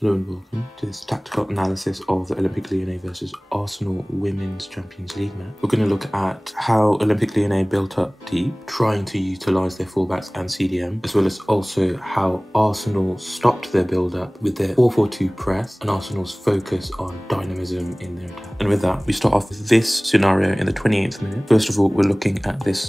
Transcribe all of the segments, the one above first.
Hello and welcome to this tactical analysis of the Olympique Lyonnais versus Arsenal Women's Champions League match. We're going to look at how Olympique Lyonnais built up deep, trying to utilise their fullbacks and CDM, as well as also how Arsenal stopped their build-up with their 4-4-2 press and Arsenal's focus on dynamism in their attack. And with that, we start off with this scenario in the 28th minute. First of all, we're looking at this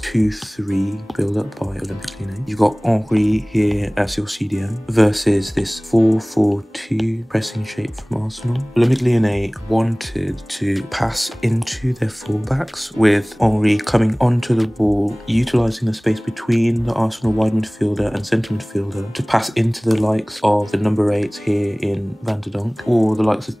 2-3 build-up by Olympique Lyonnais. You've got Henry here as your CDM versus this 4-4-2 pressing shape from Arsenal. Olympique Lyonnais wanted to pass into their fullbacks with Henry coming onto the ball, utilising the space between the Arsenal wide midfielder and centre midfielder to pass into the likes of the number 8 here in Van der Donk or the likes of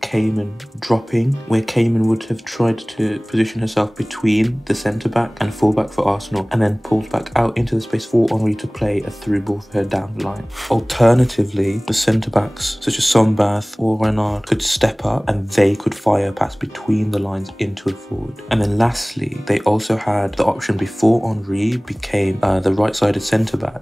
Cayman dropping, where Cayman would have tried to position herself between the centre back and fullback for Arsenal and then pulled back out into the space for Henry to play a through ball for her down the line. Alternatively, the centre backs such as Son Bath or Renard could step up and they could fire pass between the lines into a forward. And then lastly, they also had the option before Henry became uh, the right-sided centre back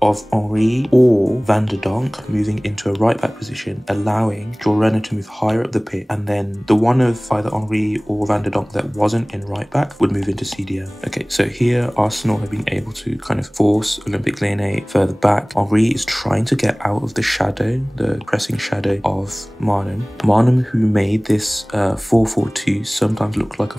of Henry or Van der Donk moving into a right back position, allowing Jorena to move higher up the pit. And then the one of either Henry or Van der Donk that wasn't in right back would move into CDM. Okay, so here Arsenal have been able to kind of force Olympique Lyonnais further back. Henry is trying to get out of the shadow, the pressing shadow of Maanum. Maanum, who made this 4-4-2, uh, sometimes look like a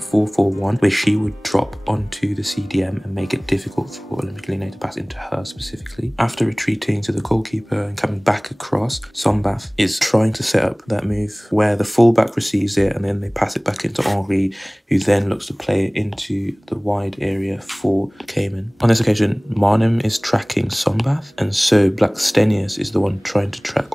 4-4-1, where she would drop onto the CDM and make it difficult for Lyonnais to pass into her specifically. After retreating to the goalkeeper and coming back across, Sombath is trying to set up that move where the fullback receives it and then they pass it back into Henry who then looks to play it into the wide area for Cayman. On this occasion, Maanum is tracking Sombath, and so Blackstenius is the one trying to track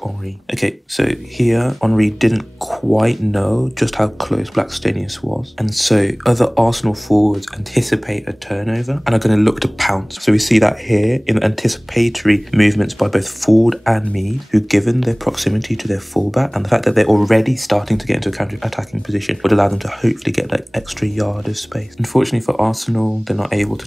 Henry. Okay, so here Henry didn't quite know just how close Blackstenius was. And so other Arsenal forwards anticipate a turnover and are going to look to pounce. So we see that here in anticipatory movements by both Foord and Mead, who given their proximity to their fullback and the fact that they're already starting to get into a counter-attacking position would allow them to hopefully get that extra yard of space. Unfortunately for Arsenal, they're not able to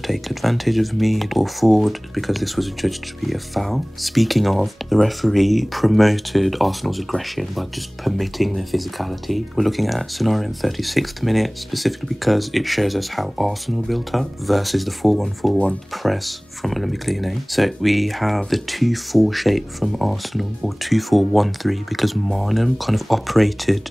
take advantage of Mead or Foord because this was adjudged to be a foul. Speaking of, the referee promoted Arsenal's aggression by just permitting their physicality. We're looking at scenario in 36th minute specifically because it shows us how Arsenal built up versus the 4-1-4-1 press from Olympique Lyonnais. So we have the 2-4 shape from Arsenal or 2-4-1-3 because Maanum kind of operated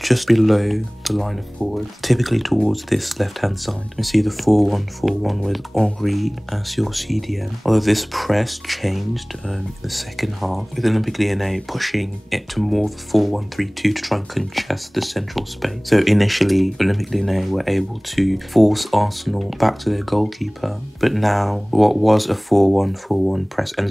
just below the line of forward, typically towards this left-hand side. We see the 4-1-4-1 with Henry as your CDM. Although this press changed um, in the second half with Olympique Lyonnais pushing it to more of a 4-1-3-2 to try and congest the central space. So initially, Olympique Lyonnais were able to force Arsenal back to their goalkeeper, but now what was a 4-1-4-1 press ends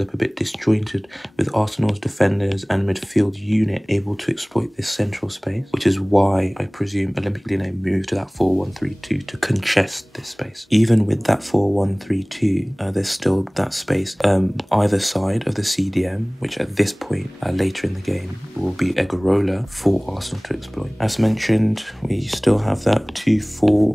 up a bit disjointed with Arsenal's defenders and midfield unit able to exploit this central space, which is why I presume Olympique Lyonnais moved to that 4-1-3-2 to congest this space. Even with that 4-1-3-2, uh, there's still that space um, either side of the CDM, which at this point uh, later in the game will be Egurrola for Arsenal to exploit. As mentioned, we still have that 2-4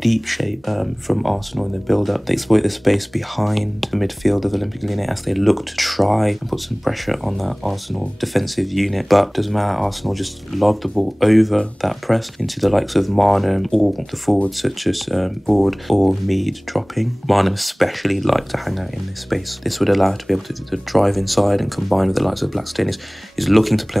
deep shape um, from Arsenal in the build-up. They exploit the space behind the midfield of Olympique Lyonnais as they look to try and put some pressure on that Arsenal defensive unit. But doesn't matter, Arsenal just lob the ball over that press into the likes of Maanum or the forwards such as um, Foord or Mead dropping. Maanum especially like to hang out in this space. This would allow to be able to, to drive inside and combine with the likes of Blackstenius, is looking to play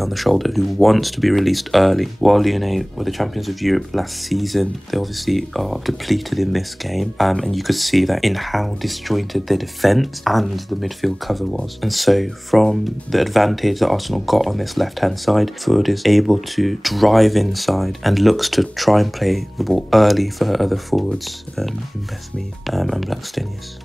on the shoulder, who wants to be released early. While Lyonnais were the champions of Europe last season, they obviously are depleted in this game. Um, and you could see that in how disjointed their defence and the midfield cover was. And so from the advantage that Arsenal got on this left-hand side, Foord is able to drive inside and looks to try and play the ball early for her other forwards um, in Beth Mead um, and Blackstenius.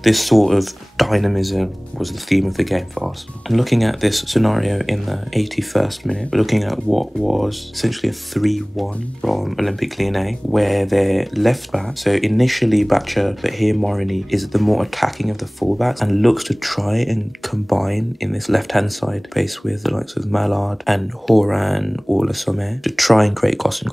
This sort of dynamism was the theme of the game for Arsenal. And looking at this scenario in the 81st minute, we're looking at what was essentially a 3-1 from Olympique Lyonnais, where their left back, so initially Bacha, but here Morroni, is the more attacking of the fullbacks and looks to try and combine in this left-hand side space with the likes of Malard and Horan or Le Sommer to try and create crossing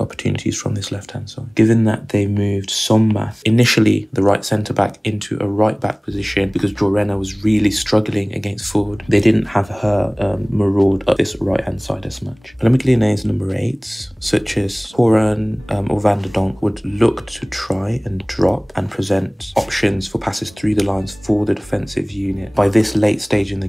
opportunities from this left left hand side. Given that they moved Sombath, initially the right centre back, into a right back position because Jorena was really struggling against Foord, they didn't have her um, maraud up this right hand side as much. Lyonnais number eights, such as Horan um, or Van der Donk, would look to try and drop and present options for passes through the lines for the defensive unit. By this late stage in the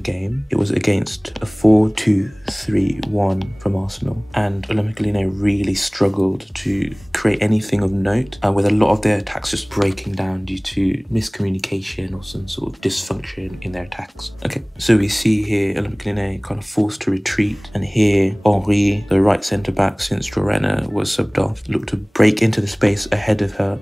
game, it was against a 4 2 3 1 from Arsenal, and Lyonnais really struggled to create anything of note, uh, with a lot of their attacks just breaking down due to miscommunication or some sort of dysfunction in their attacks. Okay, so we see here Olympique Lyonnais kind of forced to retreat, and here Henry, the right centre back since Jorena was subbed off, looked to break into the space ahead of her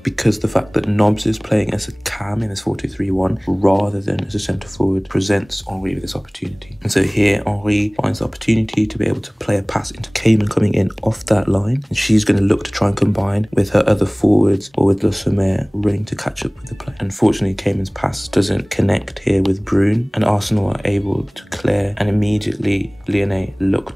because the fact that Nobbs is playing as a cam in this 4 2 3 1 rather than as a centre forward presents Henry with this opportunity. And so here Henry finds the opportunity to be able to play a pass into Cayman coming in off that line, and she's going to look to try and combine with her other forwards or with Le Sommer running to catch up with the play. Unfortunately, Cayman's pass doesn't connect here with Bruun, and Arsenal are able to clear, and immediately Lyonnais look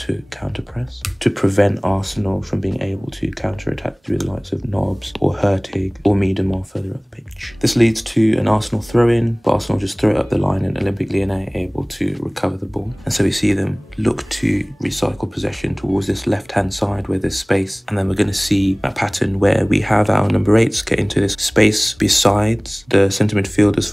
to counter press to prevent Arsenal from being able to counter attack through the likes of Nobbs or Hurtig or Miedema further up the pitch. This leads to an Arsenal throw in, but Arsenal just throw it up the line, and Olympique Lyonnais able to recover the ball. And so we see them look to recycle possession towards this left hand side where there's space, and then we're going to see a pattern where we have our number eights get into this space besides the centre midfielders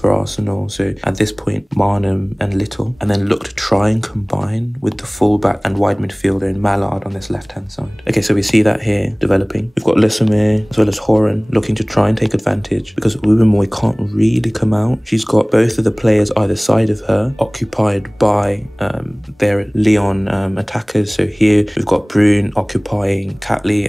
for Arsenal. So at this point, Maanum and Little, and then look to try and combine with the fullback and wide midfielder in Malard on this left hand side. Okay, so we see that here developing. We've got Le as well as Horan looking to try and take advantage because Wubben can't really come out. She's got both of the players either side of her occupied by um, their Leon um, attackers. So here we've got Bruun occupying Catley,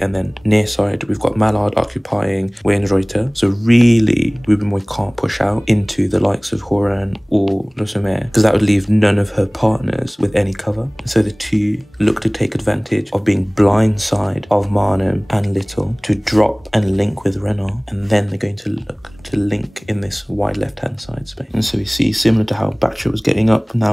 and then near side we've got Malard occupying Wienroither. So really, Wubben-Moy can't push out into the likes of Horan or Le Sommer because that would leave none of her partners with any cover. So the two look to take advantage of being blindside of Maanum and Little to drop and link with Renard, and then they're going to look to link in this wide left hand side space. And so we see similar to how Bacha was getting up, now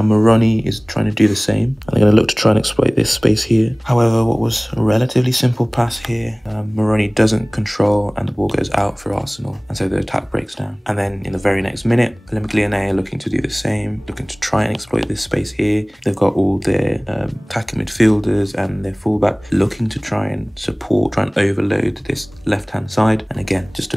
Morroni is trying to do the same. And they're going to look to try and exploit this space here. However, what was a relatively simple pass here, um, Morroni doesn't control and the ball goes out for Arsenal. And so the attack breaks down. And then in the very next minute, Olympique are looking to do the same, looking to try and exploit this space here. They've got all their um, attacking midfielders and their fullback looking to try and support, try and overload this left hand side. And again, just a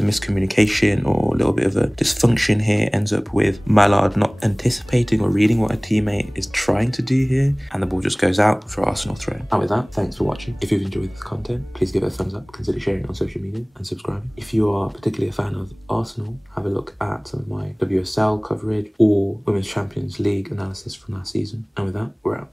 miscommunication or a little bit of a dysfunction here ends up with Malard not anticipating or reading what a teammate is trying to do here, and the ball just goes out for Arsenal throw. And with that, thanks for watching. If you've enjoyed this content, please give it a thumbs up, consider sharing on social media, and subscribing. If you are particularly a fan of Arsenal, have a look at some of my WSL coverage or Women's Champions League analysis from last season. And with that, we're out.